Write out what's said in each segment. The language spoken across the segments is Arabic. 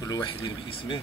كل واحد باسمه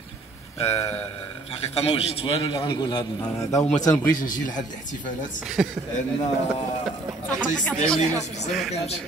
آه، الحقيقة ما وجدت والو اللي غنقول هذا النهار هذا وما تنبغيش نجي لحد الاحتفالات. لأن حتى يستدعيوني ناس بزاف ما كنمشيش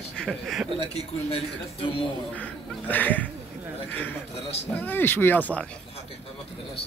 أنا كيكون مليء بالدموع ولكن ما قدرناش أي شوية صافي. في الحقيقة ما قدرناش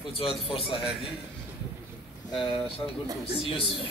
نفوتوا هذه الفرصة هذه آه، شنو نقول لكم؟ السي يوسف.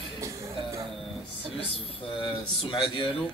آه، السي يوسف آه، السمعة ديالو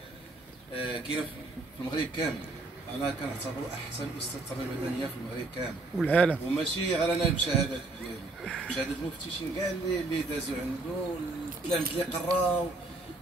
آه، كاينة في المغرب كامل. أنا كنعتبره أحسن أستاذ تربيه مدنيه في المغرب كامل. والعالم. وماشي غير أنا بشهادات ديالي بشهادات المفتشين كاع اللي اللي دازوا عنده التلاميذ اللي قراو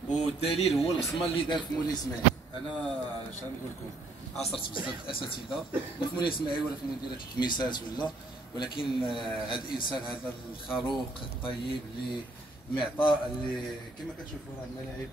والدليل هو البصمه اللي دار في مولاي إسماعيل. أنا شنو نقول لكم؟ عاصرت بزاف الاساتذه لا في مولاي إسماعيل ولا في مديريه الكميسات ولا. ولكن آه، هذا الإنسان هذا الخلوق الطيب اللي معطاء اللي كما كتشوفوا راه الملاعب.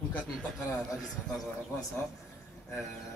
كون كتنطق راه غادي تهضر راسها. آه،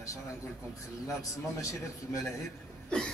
شنو نقول لكم خلا بصمه ماشي غير في الملاعب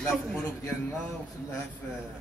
لا في القلوب ديالنا وخلاها في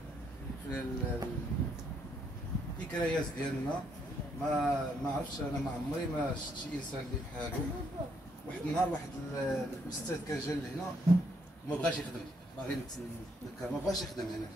في ال- الذكريات ديالنا. ما ما عرفتش أنا ما عمري ما شفت شي إنسان اللي بحالو. واحد النهار واحد ال- الأستاذ كان جا لهنا وما بغاش يخدم. باغي نتذكر ما بغاش يخدم هنا.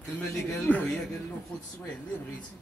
الكلمة اللي قال له هي قال له خذ السوايع اللي بغيتي.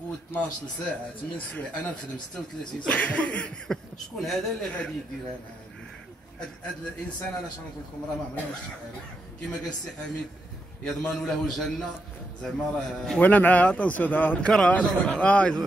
خذ 12 ساعه 8 سوايع. أنا نخدم 36 ساعة. شكون هذا اللي غادي يديرها معايا هاد هاد الإنسان أنا شنو نقول لكم؟ راه ما عمرنا ما شفت كما قال السي حميد يضمن له الجنة. زعما راه وأنا مع طنسو ذكرها آه هادشي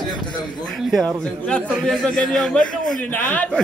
اللي نقدر نقول يا ربي. لا التربيه المدنيه هما الاولين عاد ما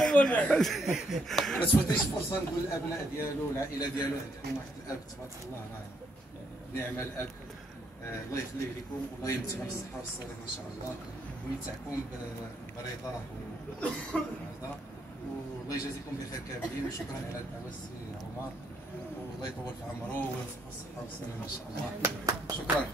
تفوتنيش فرصة نقول الأبناء ديالو والعائله ديالو عندكم واحد الأب تبارك الله راه نعم الأب. الله يخليه لكم والله يمتعكم بالصحة والسلامه إن شاء الله ويمتعكم برضاه والله يجازيكم بخير كاملين وشكرا على الدعوة السي عمر. والله يطول في عمره ويرزقه الصحة والسلامه إن شاء الله. شكرا.